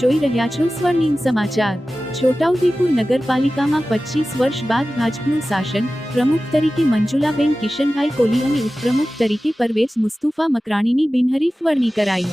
જોઈ રહ્યા છો સ્વર્ણિમ સમાચાર. છોટાઉદેપુર નગરપાલિકામાં પચીસ વર્ષ બાદ ભાજપનું શાસન, પ્રમુખ તરીકે મંજુલાબેન કિશનભાઈ કોલી અને ઉપપ્રમુખ તરીકે પરવેઝ મુસ્તુફા મકરાણીની બિનહરીફ વરણી કરાઈ.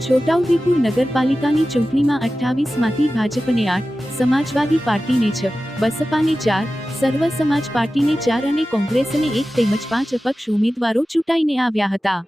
છોટાઉદેપુર નગરપાલિકાની ચૂંટણીમાં અઠ્ઠાવીસમાંથી ભાજપને આઠ, સમાજવાદી પાર્ટીને છ. બસપાને ચાર, સર્વ સમાજ પાર્ટીને ચાર અને કોંગ્રેસને એક તેમજ પાંચ અપક્ષ ઉમેદવારો ચૂંટાઈને આવ્યા હતા.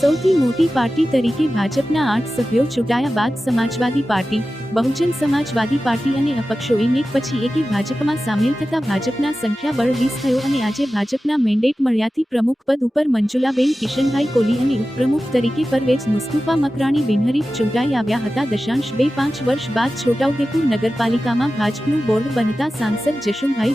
સૌથી મોટી પાર્ટી તરીકે ભાજપના આઠ સભ્યો ચૂંટાયા બાદ સમાજવાદી પાર્ટી, બહુજન સમાજવાદી પાર્ટી અને અપક્ષોએ એક પછી એકે ભાજપમાં સામેલ થતા ભાજપના સંખ્યાબળ વીસ થયો અને આજે ભાજપના મેન્ડેટ મળ્યાથી પ્રમુખ પદ ઉપર મંજુલાબેન કિશનભાઈ કોલી અને ઉપપ્રમુખ તરીકે પરવેજ મુસ્તુફા મકરાણી બિનહરીફ ચૂંટાઈ આવ્યા હતા. દશાંશ બે પાંચ વર્ષ બાદ છોટાઉદેપુર નગરપાલિકામાં ભાજપનું બોર્ડ બનતા સાંસદ જશુભાઈ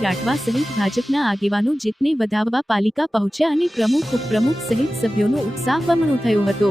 રાઠવા સહિત ભાજપના આગેવાનો જીતને વધાવવા પાલિકા પહોંચ્યા અને પ્રમુખ, ઉપપ્રમુખ સહિત સભ્યોનો ઉત્સાહ બમણો થયો હતો.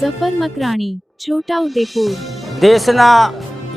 ઝફર મકરાણી, છોટાઉદેપુર. દેશના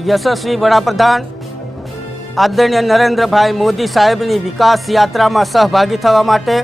યશસ્વી વડાપ્રધાન આદરણીય નરેન્દ્રભાઈ મોદી સાહેબની વિકાસ યાત્રામાં સહભાગી થવા માટે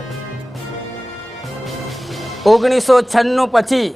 ઓગણીસો છન્નું પછી,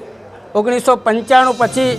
ઓગણીસો પંચાણું પછી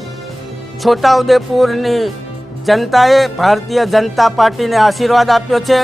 છોટાઉદેપુરની જનતાએ ભારતીય જનતા પાર્ટીને આશીર્વાદ આપ્યો છે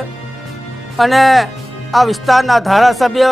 અને આ વિસ્તારના ધારાસભ્ય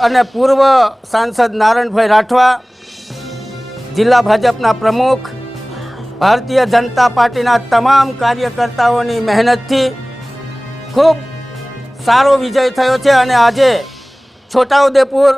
અને પૂર્વ સાંસદ નારાયણભાઈ રાઠવા, જિલ્લા ભાજપના પ્રમુખ, ભારતીય જનતા પાર્ટીના તમામ કાર્યકર્તાઓની મહેનતથી ખૂબ સારો વિજય થયો છે અને આજે છોટાઉદેપુર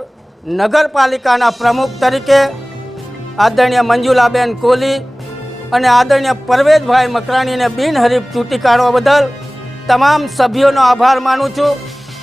નગરપાલિકાના પ્રમુખ તરીકે આદરણીય મંજુલાબેન કોહલી અને આદરણીય પરવેજભાઈ મકરાણીને બિનહરીફ ચૂંટી કાઢવા બદલ તમામ સભ્યોનો આભાર માનું છું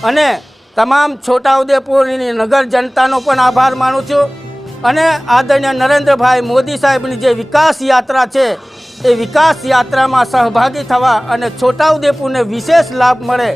અને તમામ છોટાઉદેપુરની નગર જનતાનો પણ આભાર માનું છું. અને આદરણીય નરેન્દ્રભાઈ મોદી સાહેબની જે વિકાસ યાત્રા છે, એ વિકાસ યાત્રામાં સહભાગી થવા અને છોટાઉદેપુરને વિશેષ લાભ મળે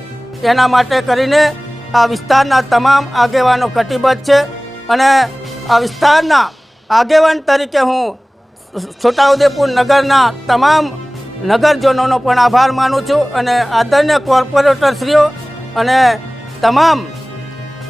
એના માટે કરીને આ વિસ્તારના તમામ આગેવાનો કટિબદ્ધ છે. અને આ વિસ્તારના આગેવાન તરીકે હું છોટાઉદેપુર નગરના તમામ નગરજનોનો પણ આભાર માનું છું અને આદરણીય કોર્પોરેટરશ્રીઓ અને તમામ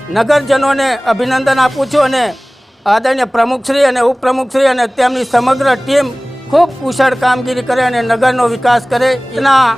નગરજનોને અભિનંદન આપું છું અને આદરણીય પ્રમુખશ્રી અને ઉપપ્રમુખશ્રી અને તેમની સમગ્ર ટીમ ખૂબ કુશળ કામગીરી કરે અને નગરનો વિકાસ કરે. એના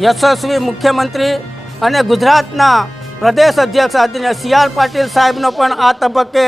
યશસ્વી મુખ્યમંત્રી અને ગુજરાતના પ્રદેશ અધ્યક્ષ આદરણીય સી આર પાટીલ સાહેબનો પણ આ તબક્કે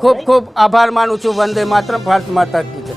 ખૂબ ખૂબ આભાર માનું છું. વંદે માત્ર ભારત માતા કી જય.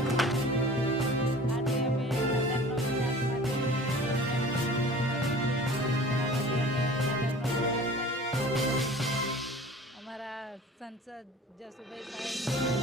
સંસદ જસુભાઈ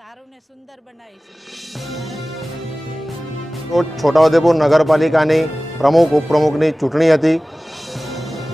સારું ને સુંદર બનાવીશું. રોજ છોટાઉદેપુર નગરપાલિકાની પ્રમુખ, ઉપપ્રમુખની ચૂંટણી હતી,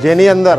જેની અંદર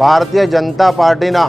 ભારતીય જનતા પાર્ટીના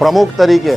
પ્રમુખ તરીકે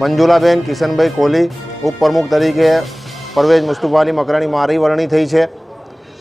મંજુલાબેન કિશનભાઈ કોહલી, ઉપપ્રમુખ તરીકે પરવેજ મુસ્તુફાની મકરાણી મારી વરણી થઈ છે.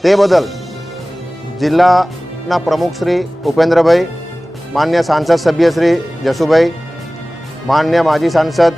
તે બદલ જિલ્લાના પ્રમુખ શ્રી ઉપેન્દ્રભાઈ, માન્ય સાંસદ સભ્ય શ્રી જસુભાઈ માન્ય માજી સાંસદ,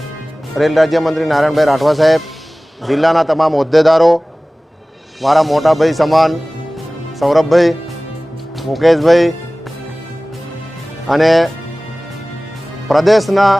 રેલ રાજ્યમંત્રી નારાયણભાઈ રાઠવા સાહેબ, જિલ્લાના તમામ હોદ્દેદારો, મારા મોટાભાઈ સમાન, સૌરભભાઈ, મુકેશભાઈ અને પ્રદેશના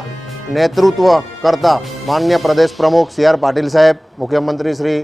નેતૃત્વ કરતા માન્ય પ્રદેશ પ્રમુખ સી આર પાટીલ સાહેબ, મુખ્યમંત્રી શ્રી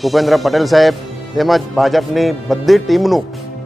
ભૂપેન્દ્ર પટેલ સાહેબ, તેમજ ભાજપની બધી ટીમનું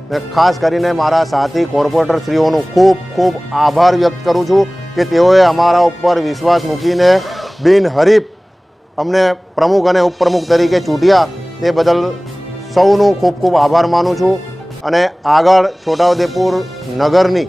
ખાસ કરીને મારા સાથી કોર્પોરેટરશ્રીઓનું ખૂબ ખૂબ આભાર વ્યક્ત કરું છું કે તેઓએ અમારા ઉપર વિશ્વાસ મૂકીને બિનહરીફ અમને પ્રમુખ અને ઉપપ્રમુખ તરીકે ચૂંટ્યા તે બદલ સૌનું ખૂબ ખૂબ આભાર માનું છું. અને આગળ છોટાઉદેપુર નગરની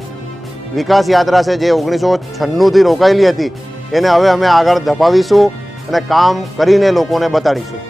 વિકાસ યાત્રા છે જે ઓગણીસો છન્નુંથી રોકાયેલી હતી, એને હવે અમે આગળ ધપાવીશું અને કામ કરીને લોકોને બતાડીશું.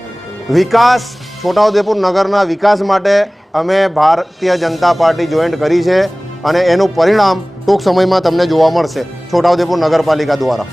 વિકાસ, છોટાઉદેપુર નગરના વિકાસ માટે અમે ભારતીય જનતા પાર્ટી જોઈન્ટ કરી છે અને એનું પરિણામ ટૂંક સમયમાં તમને જોવા મળશે. છોટાઉદેપુર નગરપાલિકા દ્વારા.